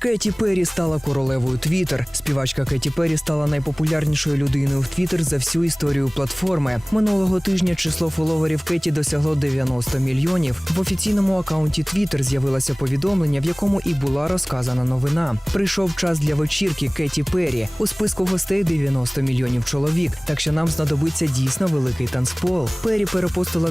Кеті Перрі стала королевою Твіттер. Співачка Кеті Перрі стала найпопулярнішою людиною в Твіттер за всю історію платформи. Минулого тижня число фоловерів Кеті досягло 90 мільйонів. В офіційному акаунті Твіттер з'явилося повідомлення, в якому і була розказана новина. Прийшов час для вечірки Кеті Перрі. У списку гостей 90 мільйонів чоловік. Так що нам знадобиться дійсно великий танцпол. Перрі перепостила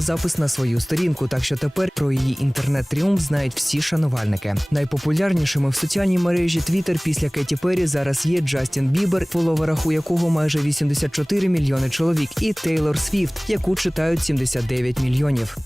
запис на свою сторінку, так що тепер про її інтернет-тріумф знають всі шанувальники. Найпопулярнішими в соціальній мережі Twitter після Кеті Перрі зараз є Джастін Бібер, фоловерах у якого майже 84 мільйони чоловік, і Тейлор Свіфт, яку читають 79 мільйонів.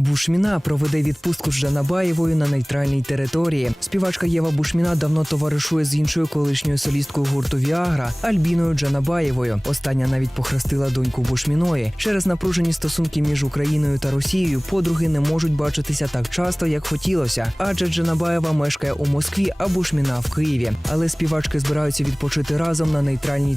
Бушміна проведе відпустку з Жанабаєвою на нейтральній території. Співачка Єва Бушміна давно товаришує з іншою колишньою солісткою гурту Віагра Альбіною Джанабаєвою. Остання навіть похрестила доньку Бушміної. Через напружені стосунки між Україною та Росією подруги не можуть бачитися так часто, як хотілося. Адже Джанабаєва мешкає у Москві, а Бушміна в Києві. Але співачки збираються відпочити разом на нейтральній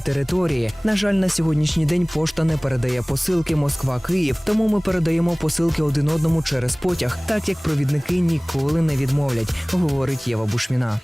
території. На жаль, на сьогоднішній день пошта не передає посилки Москва-Київ, тому ми передаємо посилки один одному через потяг, так як провідники ніколи не відмовлять, говорить Єва Бушміна.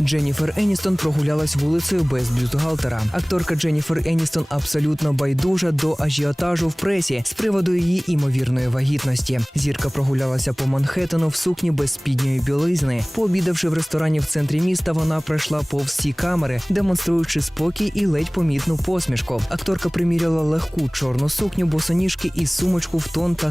Дженніфер Еністон прогулялась вулицею без бюстгальтера. Акторка Дженніфер Еністон абсолютно байдужа до ажіотажу в пресі з приводу її імовірної вагітності. Зірка прогулялася по Манхеттену в сукні без спідньої білизни. Пообідавши в ресторані в центрі міста, вона пройшла повз всі камери, демонструючи спокій і ледь помітну посмішку. Акторка приміряла легку чорну сукню, босоніжки і сумочку в тон та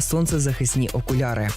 сонцезахисні окуляри.